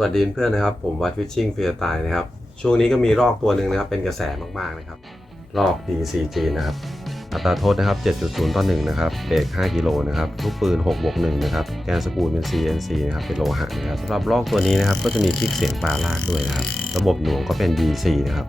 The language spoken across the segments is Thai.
สวัสดีเพื่อนนะครับ ผมวัดฟิชชิ่งเฟียตายนะครับ ช่วงนี้ก็มีลอกตัวหนึ่งนะครับ เป็นกระแสมากๆนะครับ ลอก DCG นะครับ อัตราโทษนะครับ 7.0 ต่อ1นะครับเบรก5กิโลนะครับลูกปืน6บวก1นะครับ แกนสปูลเป็น CNC นะครับ เป็นโลหะนะครับสำหรับลอกตัวนี้นะครับ ก็จะมีคลิกเสียงปลาลากด้วยนะครับ ระบบหน่วงก็เป็น DC นะครับ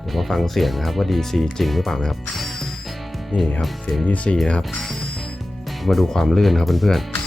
เดี๋ยวมาฟังเสียงนะครับว่า DC จริงหรือเปล่านะครับ นี่ครับ เสียง DC นะครับ มาดูความลื่นครับเพื่อนๆ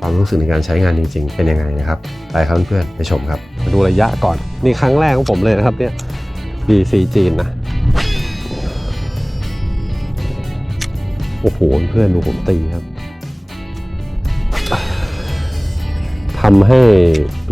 ความรู้สึกในการใช้งานจริง ๆ เป็นยังไงนะครับ ไปครับเพื่อนๆไปชมครับมาดูระยะก่อน นี่ครั้งแรกของผมเลยนะครับเนี่ย DC จีนนะ โอ้โหเพื่อนดูผมตีครับทำให้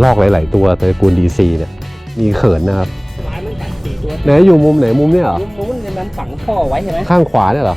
ลอกหลาย ๆ ตัวตระกูล DC เนี่ย มีเขินนะครับ ไม้มันกัดสี่ตัวไหนอยู่มุมไหนมุมเนี่ยเหรอ มุมมันจะมันฝังท่อไว้ใช่ไหมข้างขวาเนี่ยเหรอ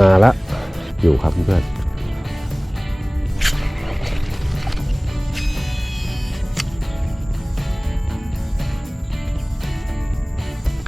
มาแล้วอยู่ครับเพื่อน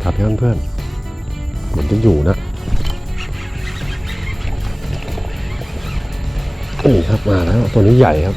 ครับเพื่อนเพื่อนเหมือนจะอยู่นะนี่ครับมาแล้วตัวนี้ใหญ่ครับ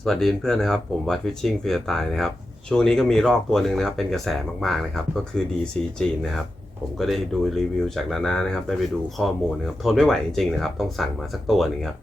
สวัสดีเพื่อนนะครับ ผมวัดฟิชชิ่งเฟียตายนะครับ ช่วงนี้ก็มีรอกตัวหนึ่งนะครับ เป็นกระแสมากๆนะครับ ก็คือ DC จีนนะครับ ผมก็ได้ดูรีวิวจากนานานะครับ ได้ไปดูข้อมูลนะครับ ทนไม่ไหวจริงๆนะครับ ต้องสั่งมาสักตัวหนึงครับ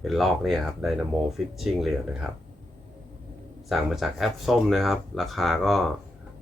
เป็นลอกเนี่ยครับ Dynamo Fishing Reel นะครับ สั่งมาจากแอปส้มนะครับ ราคาก็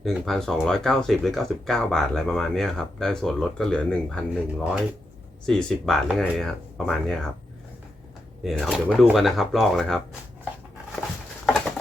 1,290 หรือ 99 บาทอะไรประมาณนี้ครับ ได้ส่วนลดก็เหลือ 1,140 บาทหรือไงนะครับ ประมาณนี้ครับนี่นะครับ เดี๋ยวมาดูกันนะครับลอกนะครับ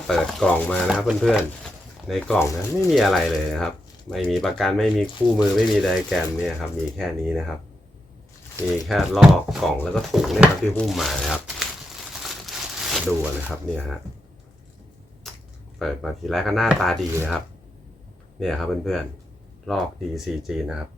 เปิดกล่องมานะครับเพื่อนๆ ในกล่องนะไม่มีอะไรเลยนะครับ ไม่มีประกันไม่มีคู่มือไม่มีไดแกรมเนี่ยครับ มีแค่นี้นะครับ มีแค่ลอกกล่องแล้วก็ถุงเนี่ยครับที่หุ้มมานะครับ ดูนะครับเนี่ยฮะเปิดมาทีแรกก็หน้าตาดีนะครับ เนี่ยครับเพื่อนๆลอกดีซีจีนะครับ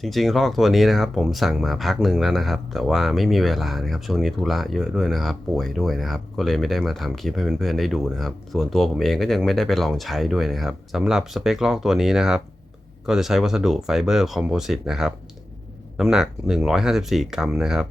จริงๆลอกตัวนี้นะครับ ผมสั่งมาพักหนึ่งแล้วนะครับ แต่ว่าไม่มีเวลานะครับ ช่วงนี้ธุระเยอะด้วยนะครับ ป่วยด้วยนะครับ ก็เลยไม่ได้มาทำคลิปให้เพื่อนๆได้ดูนะครับ ส่วนตัวผมเองก็ยังไม่ได้ไปลองใช้ด้วยนะครับสำหรับสเปคลอกตัวนี้นะครับ ก็จะใช้วัสดุไฟเบอร์คอมโพสิตนะครับ น้ำหนัก 154 กรัมนะครับ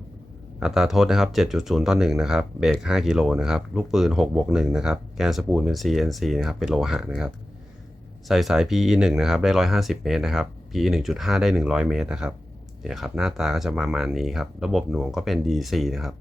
อัตราโทษนะครับ 7.0 ต่อ1นะครับ เบรก 5 กิโลนะครับ ลูกปืน6บวก1นะครับ แกนสปูลเป็น CNC นะครับ เป็นโลหะนะครับ ใส่สาย PE 1 นะครับ ได้ 150 เมตรนะครับ PE 1.5 ได้ 100 เมตรนะครับเนี่ยครับหน้าตาก็จะประมาณนี้ครับ ระบบหน่วงก็เป็น DC นะครับ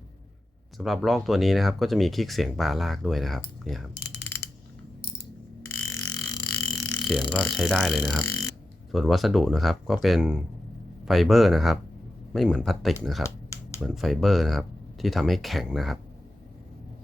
สำหรับลอกตัวนี้นะครับ ก็จะมีคลิกเสียงปลาลากด้วยนะครับเนี่ยครับ เสียงก็ใช้ได้เลยนะครับ ส่วนวัสดุนะครับก็เป็นไฟเบอร์นะครับ ไม่เหมือนพลาสติกนะครับ เหมือนไฟเบอร์นะครับ ที่ทำให้แข็งนะครับ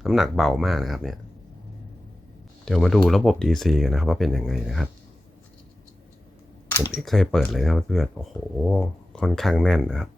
น้ำหนักเบามากนะครับเนี่ยเดี๋ยวมาดูระบบ DC กันนะครับว่าเป็นยังไงนะครับ ผมไม่เคยเปิดเลยนะครับเพื่อนโอ้โห ค่อนข้างแน่นนะครับ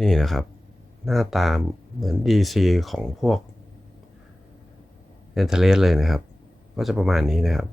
นี่นะครับ หน้าตาเหมือน DC ของพวกเอนเทเลสเลยนะครับ ก็จะประมาณนี้นะครับ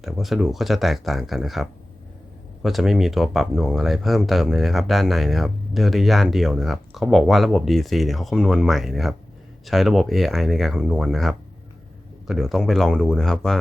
แต่วัสดุก็จะแตกต่างกันนะครับ ก็จะไม่มีตัวปรับหน่วงอะไรเพิ่มเติมเลยนะครับ ด้านในนะครับเลือกได้ย่านเดียวนะครับเขาบอกว่าระบบ DC เนี่ยเขาคำนวณใหม่นะครับ ใช้ระบบ AI ในการคำนวณนะครับ ก็เดี๋ยวต้องไปลองดูนะครับว่า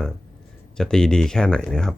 จะตีดีแค่ไหนนะครับ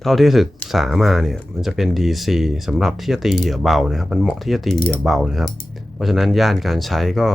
เท่าที่ศึกษามาเนี่ยมันจะเป็น DC สำหรับที่จะตีเหยื่อเบานะครับ มันเหมาะที่จะตีเหยื่อเบานะครับ เพราะฉะนั้นย่านการใช้ก็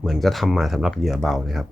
เหมือนก็ทำมาสำหรับเหยื่อเบานะครับ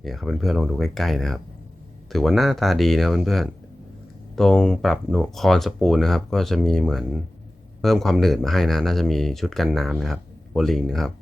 เนี่ยครับเพื่อนๆลองดูใกล้ๆนะครับ ถือว่าหน้าตาดีนะเพื่อนๆตรงปรับหนวกคอนสปูลนะครับ ก็จะมีเหมือนเพิ่มความหนืดมาให้นะ น่าจะมีชุดกันน้ำนะครับโบลิงนะครับ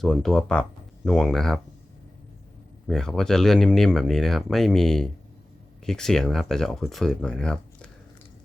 ส่วนตัวปรับน่วงนะครับเนี่ยเขาก็จะเลื่อนนิ่มๆแบบนี้นะครับ ไม่มี คลิกเสียงนะครับ แต่จะออกฝืดๆหน่อยนะครับ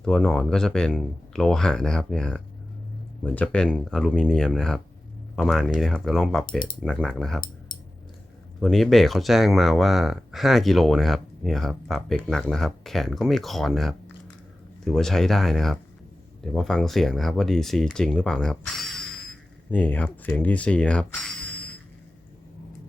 ตัวหนอนก็จะเป็นโลหะนะครับเนี่ยเหมือนจะเป็นอลูมิเนียมนะครับ ประมาณนี้นะครับเดี๋ยวลองปรับเบรกหนักๆนะครับ ตัวนี้เบรกเขาแจ้งมาว่า 5กิโลนะครับเนี่ยครับปรับเบรกหนักนะครับ แขนก็ไม่คอนนะครับ ถือว่าใช้ได้นะครับ เดี๋ยวมาฟังเสียงนะครับว่า DC จริงหรือเปล่านะครับ นี่ครับเสียง DC นะครับ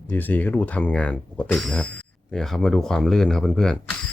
DC ก็ดูทำงานปกตินะครับเนี่ยครับมาดูความลื่นนะครับเพื่อนๆ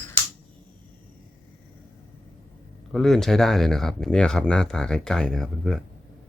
ก็ลื่นใช้ได้เลยนะครับเนี่ยครับหน้าตาใกล้ๆนะครับเพื่อน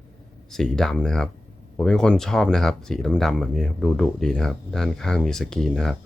ๆสีดำนะครับ ผมเป็นคนชอบนะครับ สีดำๆแบบนี้ครับดูดุดีนะครับ ด้านข้างมีสกรีนนะครับ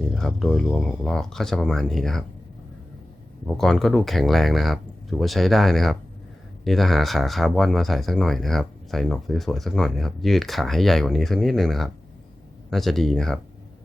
นี่นะครับโดยรวมของลอกก็จะประมาณนี้นะครับอุปกรณ์ก็ดูแข็งแรงนะครับ ถือว่าใช้ได้นะครับ นี่ถ้าหาขาคาร์บอนมาใส่สักหน่อยนะครับ ใส่หนอกสวยๆสักหน่อยนะครับ ยืดขาให้ใหญ่กว่านี้สักนิดนึงนะครับ น่าจะดีนะครับ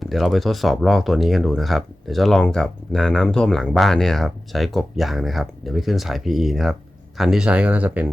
เดี๋ยวเราไปทดสอบลอกตัวนี้กันดูนะครับ เดี๋ยวจะลองกับนาน้ำท่วมหลังบ้านเนี่ยครับใช้กบยางนะครับ เดี๋ยวไปขึ้นสาย PE นะครับ คันที่ใช้ก็น่าจะเป็น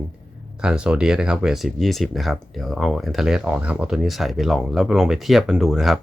คันโซเดียสนะครับเวท10 20นะครับเดี๋ยวเอาแอนเทเลสออกนะครับเอาตัวนี้ใส่ไปลอง แล้วไปลองไปเทียบกันดูนะครับ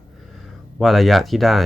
ว่าระยะที่ได้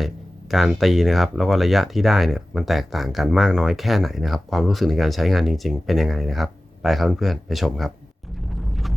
การตีนะครับ แล้วก็ระยะที่ได้เนี่ยมันแตกต่างกันมากน้อยแค่ไหนนะครับ ความรู้สึกในการใช้งานจริง ๆ เป็นยังไงนะครับ ไปครับเพื่อนๆไปชมครับ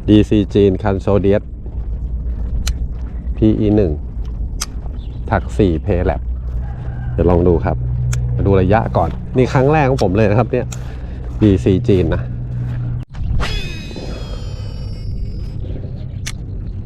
DC จีนคันโซเดียส PE 1 ถัก4 p a y l a b เดี๋ยวลองดูครับ มาดูระยะก่อน นี่ครั้งแรกของผมเลยนะครับเนี่ย DC จีนนะ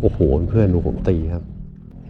โอ้โห เพื่อนดูผมตีครับ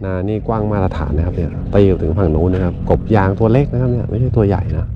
นานี่กว้างมาตรฐานนะครับเนี่ยตีอยู่ถึงฝั่งนู้นนะครับ กบยางตัวเล็กนะครับเนี่ยไม่ใช่ตัวใหญ่นะ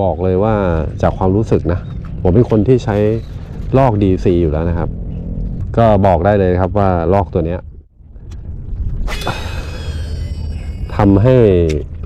บอกเลยว่าจากความรู้สึกนะ ผมเป็นคนที่ใช้ลอก DC อยู่แล้วนะครับ ก็บอกได้เลยครับว่าลอกตัวเนี้ย ทำให้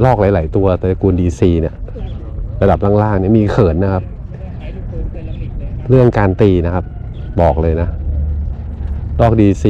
ลอกหลาย ๆ ตัวตระกูล DC เนี่ย ระดับล่างๆเนี่ยมีเขินนะครับ เรื่องการตีนะครับ บอกเลยนะ ลอก DC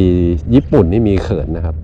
ญี่ปุ่นนี่มีเขินนะครับ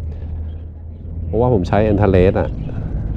เพราะว่าผมใช้ e อนทเลสอะ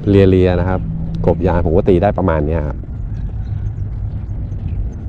เลียเลียๆนะครับ กบยางผมก็ตีได้ประมาณเนี้ยครับ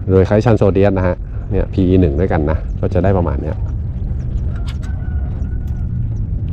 โดยใช้ชันโซเดียสนะฮะเนี่ย PE หนึ่งด้วยกันนะ ก็จะได้ประมาณเนี้ย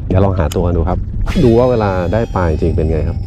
เดี๋ยวลองหาตัวดูครับ ดูว่าเวลาได้ปลาจริงเป็นไงครับ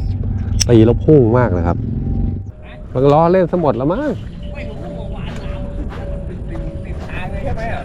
ตีแล้วพุ่งมากนะครับ มันล้อเล่นสมดแล้วมั้งไม่รู้ว่าหวานน้ำติดติดติดทางเลยใช่ไหมอะ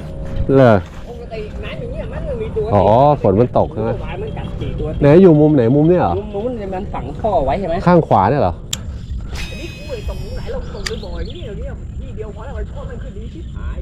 เลยปกติน้ำอย่างเงี้ยมันจะมีตัวอ๋อฝนมันตกใช่ไหมหวานมันกัดสี่ตัวไหนอยู่มุมไหนมุมเนี่ยเหรอ มุมนู้นเนี่ยมันฝังท่อไว้ใช่ไหมข้างขวาเนี่ยเหรออันนี้กูไอ้ตรงไหนเราตรงไปบ่อยๆเนี่ยเนี่ยที่เดียวพอแล้วมันท่อมันขึ้นดีชิบหาย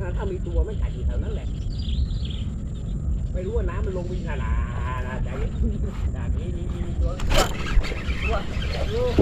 อ่าถ้ามีตัวไม่กัดอยู่แถวนั้นแหละ ไม่รู้ว่าน้ำมันลงไปนานานาใจเย็นจากนี้มีมีตัว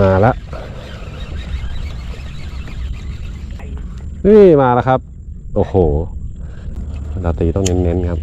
มาแล้วนี่มาแล้วครับ โอ้โหเราตีต้องเน้นๆครับ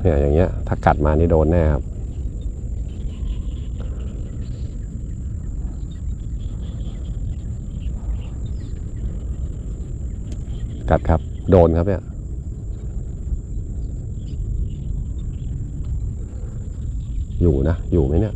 เนี่ยอย่างเงี้ย ถ้ากัดมานี่โดนแน่ครับกัดครับ โดนครับเนี่ย อยู่นะ อยู่ไหมเนี่ย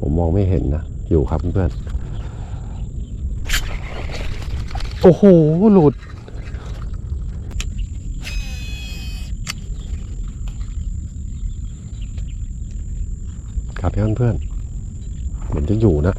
ผมมองไม่เห็นนะ อยู่ครับเพื่อนๆโอ้โห หลุด ครับเพื่อนเพื่อนๆเหมือนจะอยู่นะ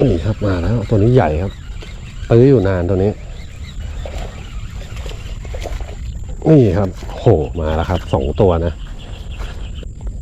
นี่ครับมาแล้ว ตัวนี้ใหญ่ครับตื้ออยู่นานตัวนี้ นี่ครับโหมาแล้วครับสองตัวนะ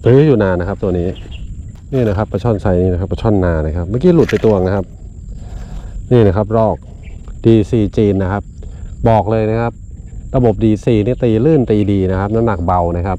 ตื้ออยู่นานนะครับ ตัวนี้ นี่นะครับปลาช่อนไซส์นี้นะครับปลาช่อนนานะครับ เมื่อกี้หลุดไปตัวนะครับ นี่นะครับรอก DC จีนนะครับ บอกเลยนะครับ ระบบ DC นี่ตีลื่นตีดีนะครับ น้ำหนักเบานะครับ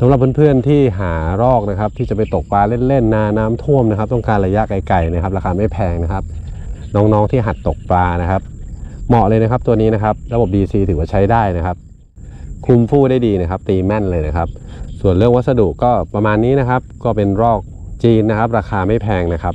สำหรับเพื่อนๆที่หารอกนะครับ ที่จะไปตกปลาเล่นๆนาน้ำท่วมนะครับ ต้องการระยะไกลๆนะครับ ราคาไม่แพงนะครับ น้องๆที่หัดตกปลานะครับ เหมาะเลยนะครับตัวนี้นะครับ ระบบ DC ถือว่าใช้ได้นะครับ คุมฟู่ได้ดีนะครับ ตีแม่นเลยนะครับ ส่วนเรื่องวัสดุก็ประมาณนี้นะครับ ก็เป็นรอกจีนนะครับ ราคาไม่แพงนะครับ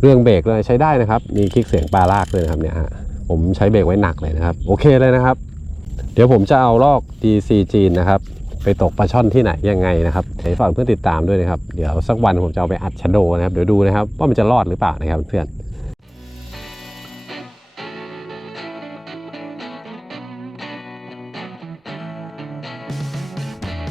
เรื่องเบรกเลยใช้ได้นะครับ มีคลิกเสียงปลาลากเลยนะครับเนี่ยฮะผมใช้เบรกไว้หนักเลยนะครับ โอเคเลยนะครับ เดี๋ยวผมจะเอาลอก DC จีนนะครับ ไปตกปลาช่อนที่ไหนยังไงนะครับให้ฝากเพื่อนติดตามด้วยนะครับ เดี๋ยวสักวันผมจะเอาไปอัดชะโดนะครับ เดี๋ยวดูนะครับว่ามันจะรอดหรือเปล่านะครับเพื่อน